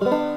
you.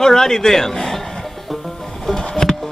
Alrighty then.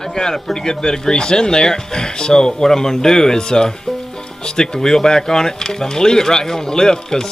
I got a pretty good bit of grease in there. So what I'm gonna do is uh, stick the wheel back on it. I'm gonna leave it right here on the lift because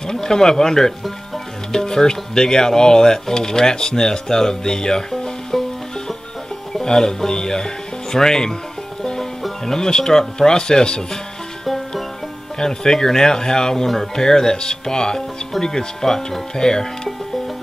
I'm gonna come up under it and first dig out all that old rat's nest out of the uh, out of the uh, frame. And I'm gonna start the process of kind of figuring out how I want to repair that spot. It's a pretty good spot to repair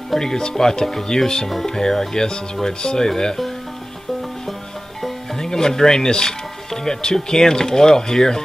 pretty good spot that could use some repair, I guess is the way to say that. I think I'm going to drain this. I got two cans of oil here.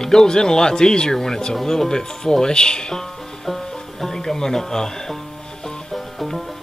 It goes in a lot easier when it's a little bit fullish. I think I'm going to, uh,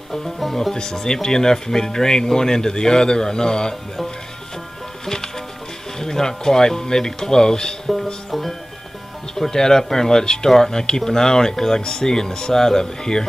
I don't know if this is empty enough for me to drain one into the other or not, but maybe not quite, maybe close. Just put that up there and let it start, and I keep an eye on it because I can see in the side of it here.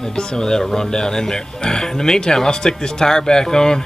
Maybe some of that will run down in there. In the meantime, I'll stick this tire back on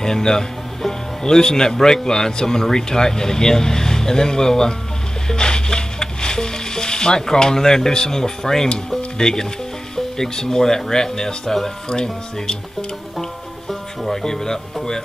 and uh, loosen that brake line. So I'm going to retighten it again, and then we'll uh, might crawl into there and do some more frame digging. Dig some more of that rat nest out of that frame this evening before I give it up and quit.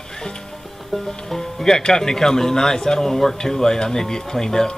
We got company coming tonight, so I don't want to work too late. I need to get cleaned up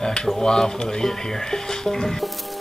after a while before they get here.